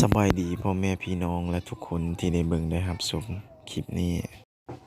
สบายดีพ่อแม่พี่น้องและทุกคนที่ได้เบิ่งได้รับชมคลิปนี้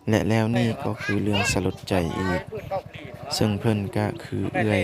และแล้วนี่ก็คือเรื่องสลดใจอีก ซึ่งเพิ่นก็คือเอื้อย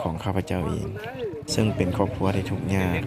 ของข้าพเจ้าเอง ซึ่งเป็นครอบครัวที่ทุกข์ยาก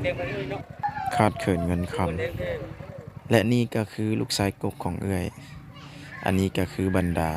ขาดเขินเงินคำและนี่ก็คือลูกชายกกของเอื้อย อันนี้ก็คือบรรดา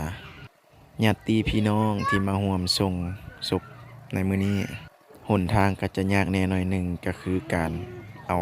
ญาติพี่น้องที่มาร่วมส่งศพในมื้อนี้หนทางก็จะยากแน่หน่อยหนึ่งก็คือการ เอา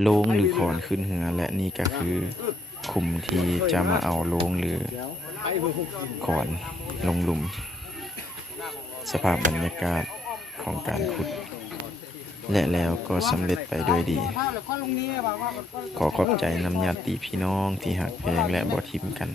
โลงหรือขอนขึ้นเหือ และนี่ก็คือคุมที่จะมาเอาโลงหรือขอนลงหลุม สภาพบรรยากาศของการขุด และแล้วก็สำเร็จไปด้วยดี ขอขอบใจน้ำญาติพี่น้องที่หักแพงและบ่ทิมกัน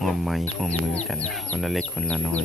ร่วมไม้ร่วมมือกัน คนละเล็กคนละน้อย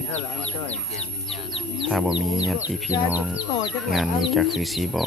ถ้าบ่มีญาติพี่น้อง งานนี้ก็คือสีบ่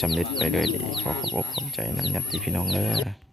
สำเร็จไปด้วยดี ขอขอบอกขอบใจนำญาติพี่น้องเด้อ